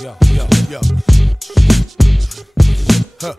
yo, yo, yo. Huh.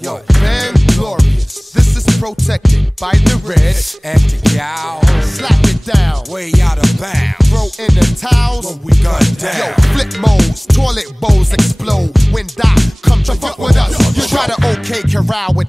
Yo, man, glorious. This is protected by the red. Acting y'all, Slap it down. way out of bounds. Throw in the towels. When we gun down. Yo, flip modes, toilet bowls explode when Doc come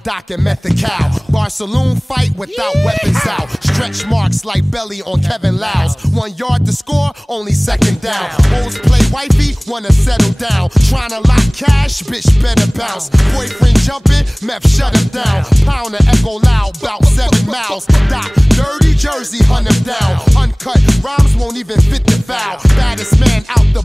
Doc and Method Cow. Bar saloon fight without weapons out. Stretch marks like belly on Kevin Liles. One yard to score, only second down. Hoes play wifey, wanna settle down. Trying to lock cash, bitch better bounce. Boyfriend jumping, meth shut him down. Pound the echo loud, bout seven miles. Doc, dirty jersey, hunt him down. Uncut rhymes won't even fit the foul. Baddest man out the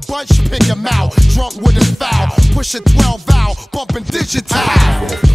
bunch, pick him out. Drunk with his foul, push a 12 valve, bumping digital.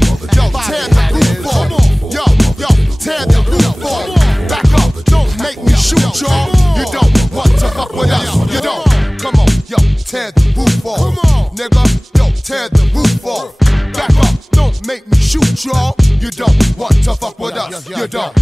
Y'all. You don't want to fuck with us. You don't. Come on, yo, tear the roof off. Come on, nigga, yo, tear the roof off. Back up, don't make me shoot y'all. You don't want to fuck with us. You don't.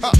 Huh.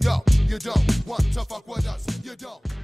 Yo, you don't want to fuck with us. You don't.